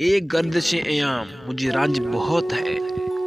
एक गर्दिश अयाम मुझे रंज बहुत है।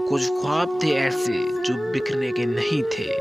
कुछ ख्वाब थे ऐसे जो बिखरने के नहीं थे।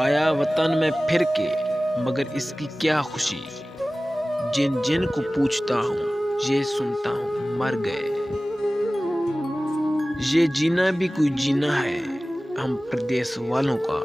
आया वतन में फिर के, मगर इसकी क्या खुशी? जिन जिन को पूछता हूँ, ये सुनता हूँ, मर गए। ये जीना भी कोई जीना है, हम प्रदेश वालों का।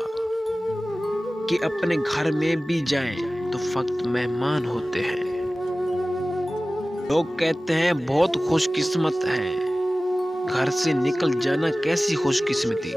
कि अपने घर में भी जाएँ तो फक्त मेहमान होते हैं। लोग कहते हैं, बहुत खुशकिस्मत हैं। घर से निकल जाना कैसी खुशकिस्मती?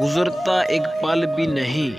गुजरता एक पल भी नहीं,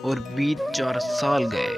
और बीत चार साल गए।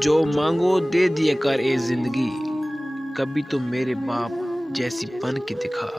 जो मांगो दे दिया कर ए ज़िंदगी, कभी तो मेरे बाप जैसी बन के दिखा।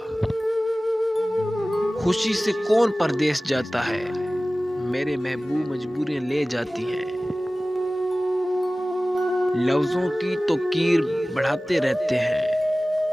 खुशी से कौन परदेश जाता है? मेरे महबूब मजबूरियाँ ले जाती हैं। लफ्जों की तो कीर बढ़ाते रहते हैं,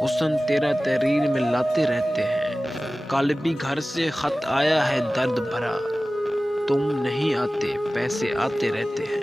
हुसन तेरा तहरीर में लाते रहते हैं। कल भी घर से खत आया है दर्द भरा, तुम नहीं आते, पैसे आते रहते हैं।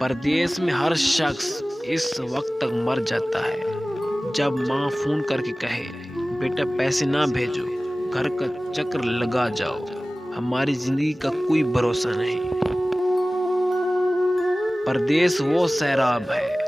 परदेश में हर शख्स इस वक्त तक मर जाता है। जब माँ फ़ोन करके कहे, बेटा, पैसे ना भेजो, घर का चक्र लगा जाओ, हमारी ज़िंदगी का कोई भरोसा नहीं। परदेश वो सैराब है,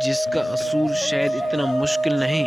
जिसका असूल शायद इतना मुश्किल नहीं,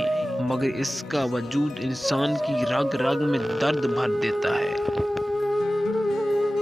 मगर इसका वजूद इंसान की रग रग में दर्द भर देता है।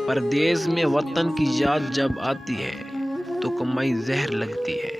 परदेश में वतन की याद जब आती है तो कमाई जहर लगती है।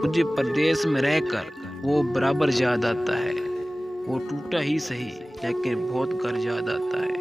मुझे परदेश में रहकर वो बराबर याद आता है। वो टूटा ही सही, लेकिन बहुत घर याद आता है।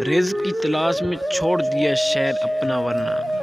रिज की तलाश में छोड़ दिया शहर अपना, वरना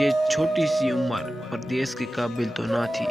ये छोटी सी उम्र परदेश के काबिल तो ना थी।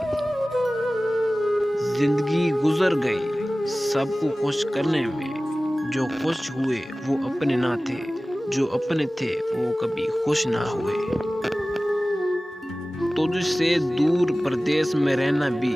ज़िंदगी गुजर गई सबको खुश करने में। जो खुश हुए, वो अपने ना थे। जो अपने थे, वो कभी खुश ना हुए। तुझसे दूर प्रदेश में रहना भी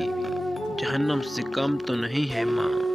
जहन्नम से कम तो नहीं है माँ।